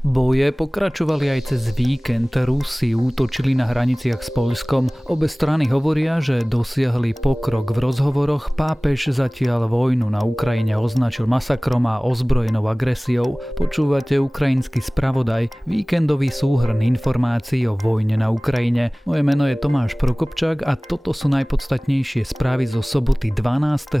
Boje pokračovali aj cez víkend. Rusi útočili na hraniciach s Polskom. Obe strany hovoria, že dosiahli pokrok v rozhovoroch. Pápež zatiaľ vojnu na Ukrajine označil masakrom a ozbrojenou agresiou. Počúvate ukrajinský spravodaj, víkendový súhrn informácií o vojne na Ukrajine. Moje meno je Tomáš Prokopčák a toto sú najpodstatnejšie správy zo soboty 12.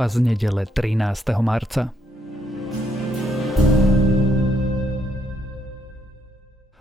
a z nedele 13. marca.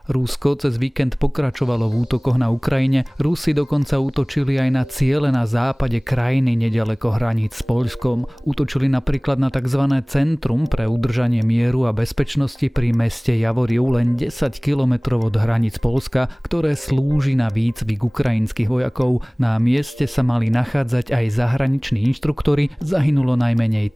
Rusko cez víkend pokračovalo v útokoch na Ukrajine, Rusi dokonca útočili aj na ciele na západe krajiny nedaleko hraníc s Poľskom. Útočili napríklad na tzv. Centrum pre udržanie mieru a bezpečnosti pri meste Javoriu len 10 km od hraníc Polska, ktoré slúži na výcvik ukrajinských vojakov. Na mieste sa mali nachádzať aj zahraniční inštruktori, zahynulo najmenej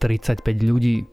35 ľudí.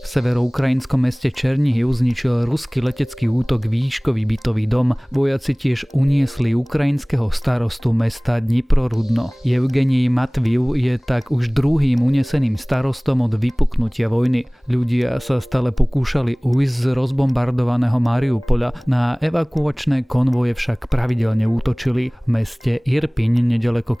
Severoukrajinskom meste Černihiv zničil ruský letecký útok výškový bytový dom. Vojaci tiež uniesli ukrajinského starostu mesta Dniprorudno. Evgenij Matviv je tak už druhým uneseným starostom od vypuknutia vojny. Ľudia sa stále pokúšali ujsť z rozbombardovaného Mariupola. Na evakuačné konvoje však pravidelne útočili. V meste Irpiň nedaleko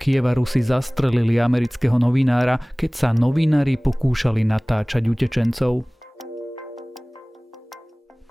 Kieva Rusi zastrelili amerického novinára, keď sa novinári pokúšali natáčať utečencov.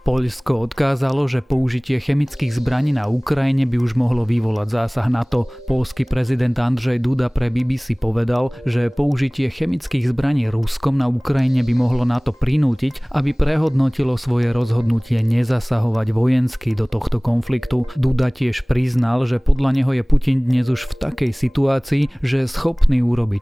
Poľsko odkázalo, že použitie chemických zbraní na Ukrajine by už mohlo vyvolať zásah NATO. Polský prezident Andrzej Duda pre BBC povedal, že použitie chemických zbraní Ruskom na Ukrajine by mohlo NATO prinútiť, aby prehodnotilo svoje rozhodnutie nezasahovať vojensky do tohto konfliktu. Duda tiež priznal, že podľa neho je Putin dnes už v takej situácii, že je schopný urobiť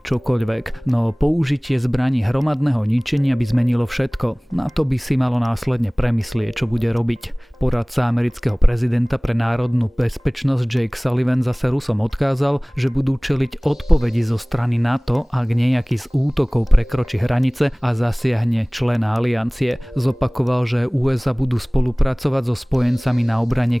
čokoľvek, no použitie zbraní hromadného ničenia by zmenilo všetko. Na to by si malo následne premyslieť čo bude robiť. Poradca amerického prezidenta pre národnú bezpečnosť Jake Sullivan zase Rusom odkázal, že budú čeliť odpovedi zo strany NATO, ak nejaký z útokov prekročí hranice a zasiahne člena aliancie. Zopakoval, že USA budú spolupracovať so spojencami na obrane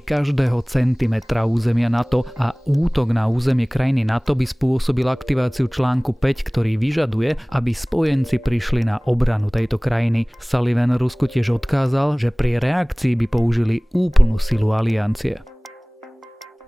každého centimetra územia NATO a útok na územie krajiny NATO by spôsobil aktiváciu článku 5, ktorý vyžaduje, aby spojenci prišli na obranu tejto krajiny. Sullivan Rusku tiež odkázal, že pri reakcii by použili úplnú silu aliancie.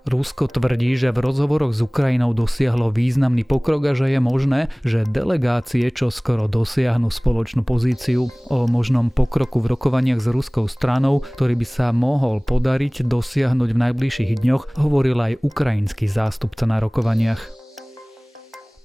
Rusko tvrdí, že v rozhovoroch s Ukrajinou dosiahlo významný pokrok a že je možné, že delegácie čo skoro dosiahnu spoločnú pozíciu. O možnom pokroku v rokovaniach s ruskou stranou, ktorý by sa mohol podariť dosiahnuť v najbližších dňoch, hovoril aj ukrajinský zástupca na rokovaniach.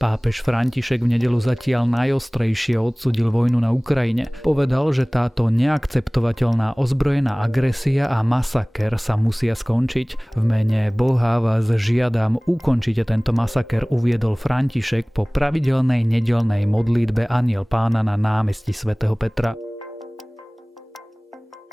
Pápež František v nedelu zatiaľ najostrejšie odsudil vojnu na Ukrajine. Povedal, že táto neakceptovateľná ozbrojená agresia a masaker sa musia skončiť. V mene Boha vás žiadam, ukončite tento masaker, uviedol František po pravidelnej nedelnej modlitbe Aniel pána na námestí svätého Petra.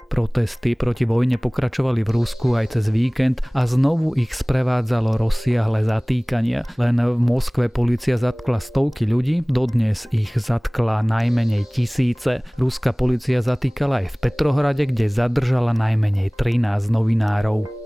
Protesty proti vojne pokračovali v Rusku aj cez víkend a znovu ich sprevádzalo rozsiahle zatýkania. Len v Moskve policia zatkla stovky ľudí, dodnes ich zatkla najmenej tisíce. Ruská policia zatýkala aj v Petrohrade, kde zadržala najmenej 13 novinárov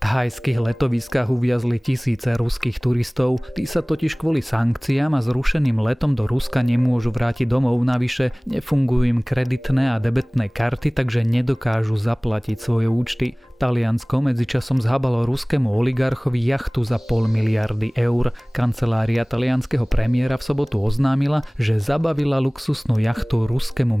thajských letoviskách uviazli tisíce ruských turistov, tí sa totiž kvôli sankciám a zrušeným letom do Ruska nemôžu vrátiť domov, navyše nefungujú im kreditné a debetné karty, takže nedokážu zaplatiť svoje účty. Taliansko medzičasom zhabalo ruskému oligarchovi jachtu za pol miliardy eur. Kancelária talianského premiéra v sobotu oznámila, že zabavila luxusnú jachtu ruskému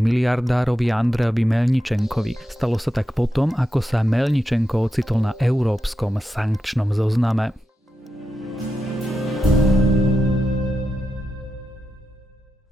miliardárovi Andrejovi Melničenkovi. Stalo sa tak potom, ako sa Melničenko ocitol na európskom sankčnom zozname.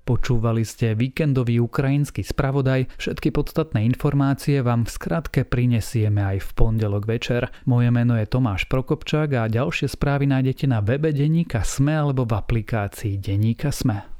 Počúvali ste víkendový ukrajinský spravodaj. Všetky podstatné informácie vám v skratke prinesieme aj v pondelok večer. Moje meno je Tomáš Prokopčák a ďalšie správy nájdete na webe Deníka Sme alebo v aplikácii Deníka Sme.